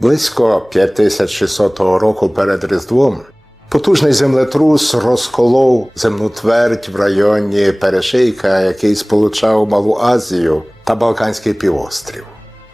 Близько 5600 року перед Різдвом потужний землетрус розколов земну твердь в районі Перешийка, який сполучав Малу Азію та Балканський півострів.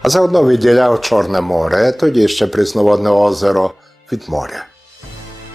А заодно відділяв Чорне море, тоді ще прісноводне озеро від моря.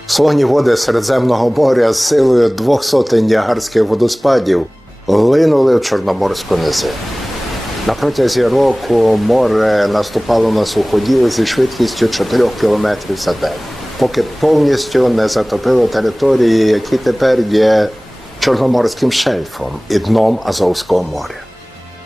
Солоні води Середземного моря з силою двох сотень ніагарських водоспадів линули в Чорноморську низину. На протязі року море наступало на суходіл зі швидкістю 4 км за день, поки повністю не затопило території, які тепер є Чорноморським шельфом і дном Азовського моря.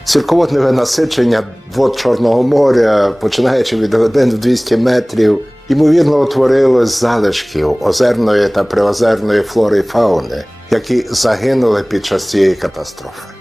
Сірководне насичення вод Чорного моря, починаючи від глибин в 200 метрів, ймовірно утворилось залишків озерної та приозерної флори і фауни, які загинули під час цієї катастрофи.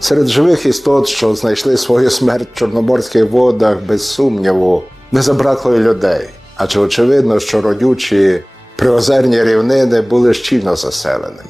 Серед живих істот, що знайшли свою смерть в Чорноморських водах, без сумніву, не забракло й людей, адже очевидно, що родючі приозерні рівнини були щільно заселеними.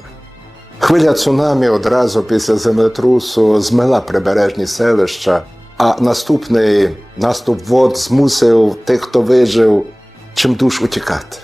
Хвиля цунамі одразу після землетрусу змила прибережні селища, а наступний наступ вод змусив тих, хто вижив, чим душ утікати.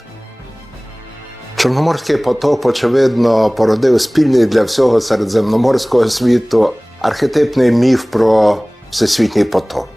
Чорноморський потоп, очевидно, породив спільний для всього середземноморського світу архетипний міф про всесвітній потоп,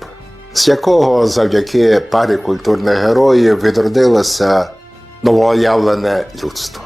з якого завдяки парі культурних героїв відродилося новоявлене людство.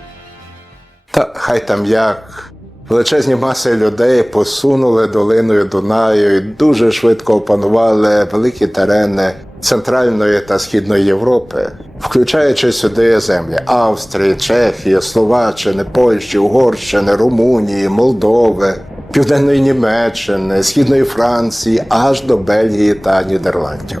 Та хай там як. Величезні маси людей посунули долиною Дунаю і дуже швидко опанували великі терени Центральної та Східної Європи, включаючи сюди землі Австрії, Чехії, Словаччини, Польщі, Угорщини, Румунії, Молдови, Південної Німеччини, Східної Франції, аж до Бельгії та Нідерландів.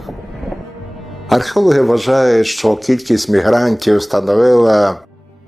Археологи вважають, що кількість мігрантів становила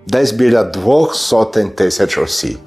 десь біля двох сотень тисяч осіб,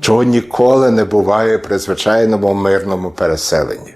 чого ніколи не буває при звичайному мирному переселенні.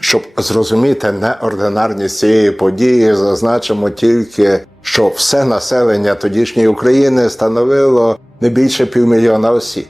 Щоб зрозуміти неординарність цієї події, зазначимо тільки, що все населення тодішньої України становило не більше півмільйона осіб.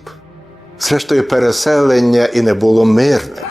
Зрештою, переселення і не було мирним.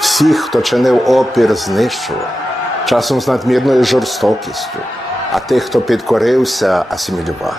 Всіх, хто чинив опір, знищував, часом з надмірною жорстокістю, а тих, хто підкорився, асимілювали.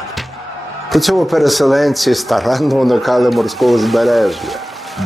При цьому переселенці старанно уникали морського збережжя.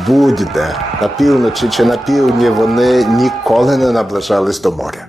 Будь-де, на півночі чи на півдні вони ніколи не наближались до моря.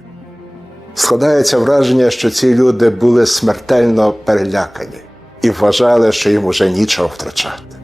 Складається враження, що ці люди були смертельно перелякані і вважали, що їм уже нічого втрачати.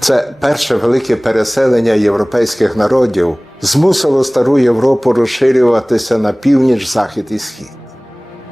Це перше велике переселення європейських народів змусило стару Європу розширюватися на північ, захід і схід.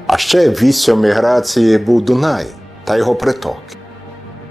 А ще вісьо міграції був Дунай та його притоки.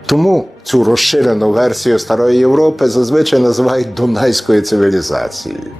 Тому цю розширену версію Старої Європи зазвичай називають Дунайською цивілізацією.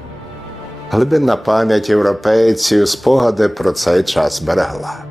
Глибинна пам'ять європейців спогади про цей час берегла.